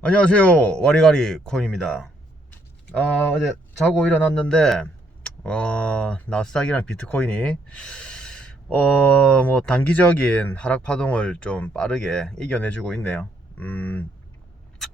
안녕하세요. 와리가리 코인입니다. 아, 어제 자고 일어났는데 어, 나스닥이랑 비트코인이 어, 뭐 단기적인 하락 파동을 좀 빠르게 이겨내주고 있네요. 음,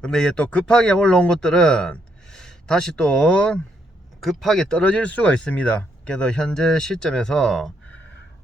근데 이게 또 급하게 올라온 것들은 다시 또 급하게 떨어질 수가 있습니다. 그래서 현재 시점에서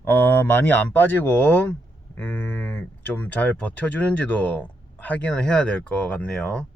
어, 많이 안 빠지고 음, 좀 잘 버텨주는지도 확인을 해야 될 것 같네요.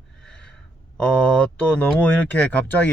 어, 또 너무 이렇게 갑자기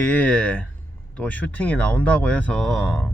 또 슈팅이 나온다고 해서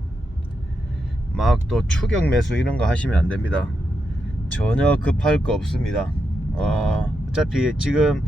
막 또 추격 매수 이런 거 하시면 안 됩니다. 전혀 급할 거 없습니다. 어, 어차피 지금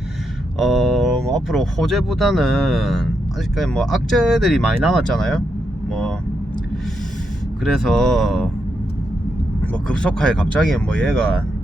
어, 뭐 앞으로 호재보다는 아직까지 뭐 악재들이 많이 남았잖아요. 뭐 그래서 뭐 급속하게 갑자기 뭐 얘가 뭐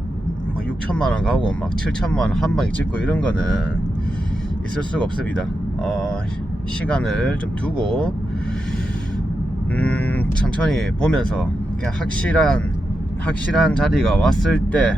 6천만 원 가고 막 7천만 원 한 방에 찍고 이런 거는 있을 수가 없습니다. 어, 시간을 좀 두고 음, 천천히 보면서 그냥 확실한 확실한 자리가 왔을 때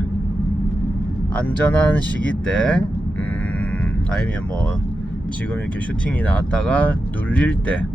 안전한 시기 때 음, 아니면 뭐 지금 이렇게 슈팅이 나왔다가 눌릴 때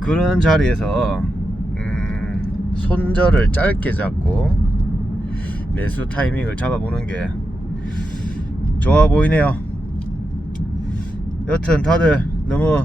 그런 자리에서 음, 손절을 짧게 잡고 매수 타이밍을 잡아보는 게 좋아 보이네요. 여튼 다들 너무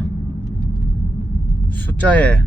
숫자에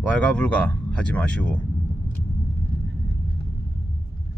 왈가불가 하지 마시고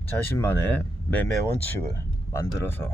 자신만의 매매 원칙을 만들어서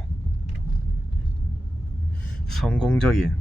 성공적인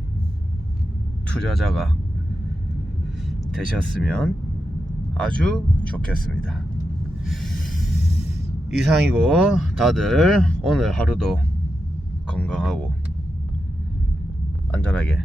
투자자가 되셨으면 아주 좋겠습니다. 이상이고 다들 오늘 하루도 건강하고 안전하게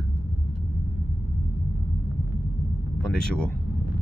보내시고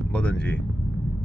뭐든지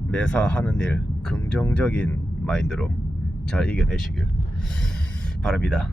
매사 하는 일 긍정적인 마인드로 잘 이겨내시길 바랍니다.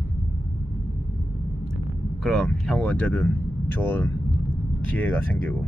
그럼 향후 언제든 좋은 기회가 생기고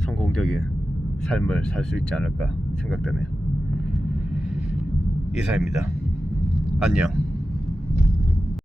성공적인 삶을 살 수 있지 않을까 생각되네요. 이사입니다. 안녕.